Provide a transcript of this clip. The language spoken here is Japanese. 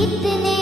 切ってね